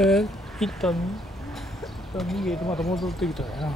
えー、一旦逃げてまた戻ってきたんやな。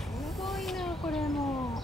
すごいなこれも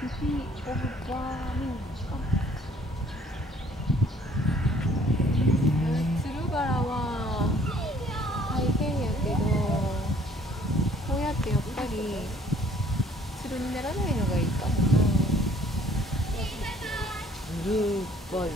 シティ・オブ・バーミンガム鶴原は大変やけどこうやってやっぱり鶴にならないのがいいかもなルーバイ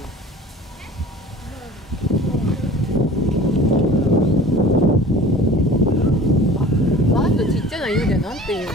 バーとちっちゃな湯で。なんていうの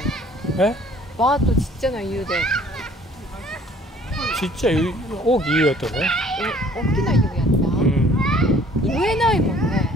え？バーとちっちゃな湯で。ちっちゃい大きい湯やったね。え大きな湯やった、うん。言えないもんね。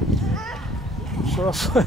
そりゃそうや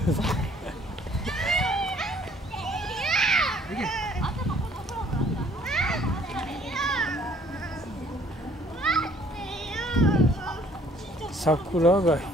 sakura gai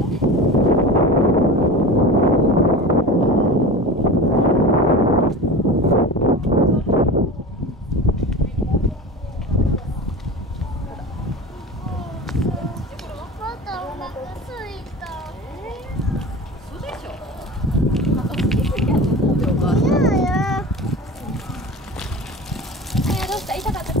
痛かったか？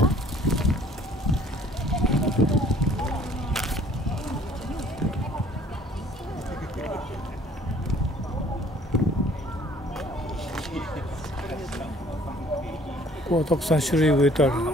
ここはたくさん種類植えてあるな。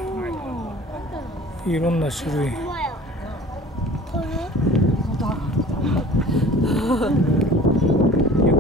いろんな種類。ゆ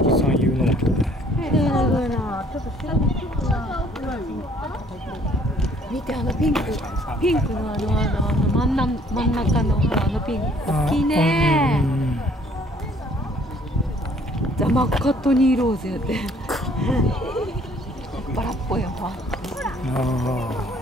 きさんいうのもある見てあのピンクピンクのあのあのあの真ん中真ん中のあのピンク。大きいね。ザマッカトニーローズやって。バラっぽいわああ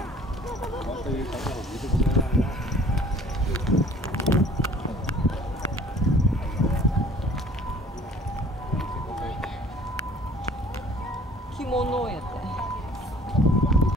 着物やて